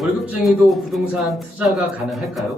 월급쟁이도 부동산 투자가 가능할까요?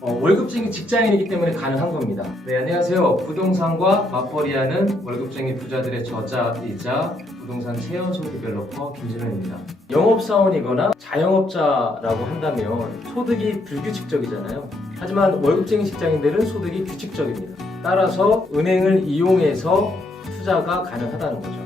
어, 월급쟁이 직장인이기 때문에 가능한 겁니다. 네, 안녕하세요. 부동산과 맞벌이하는 월급쟁이 부자들의 저자이자 부동산 최연소 디벨로퍼 김진호입니다. 영업사원이거나 자영업자라고 한다면 소득이 불규칙적이잖아요. 하지만 월급쟁이 직장인들은 소득이 규칙적입니다. 따라서 은행을 이용해서 투자가 가능하다는 거죠.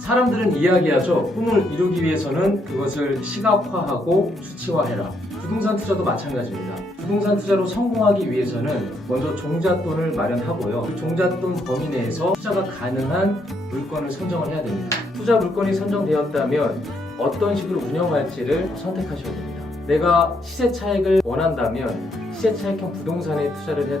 사람들은 이야기하죠. 꿈을 이루기 위해서는 그것을 시각화하고 수치화해라. 부동산 투자도 마찬가지입니다. 부동산 투자로 성공하기 위해서는 먼저 종잣돈을 마련하고요. 그 종잣돈 범위 내에서 투자가 가능한 물건을 선정을 해야 됩니다. 투자 물건이 선정되었다면 어떤 식으로 운영할지를 선택하셔야 됩니다. 내가 시세 차익을 원한다면 시세 차익형 부동산에 투자를 해야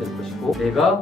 될 것이고 내가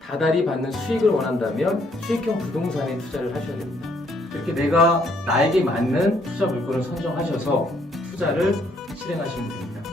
다달이 받는 수익을 원한다면 수익형 부동산에 투자를 하셔야 됩니다. 이렇게 내가 나에게 맞는 투자 물건을 선정하셔서 투자를 실행하시면 됩니다.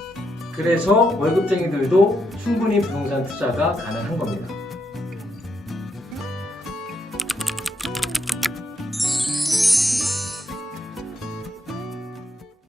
그래서 월급쟁이들도 충분히 부동산 투자가 가능한 겁니다.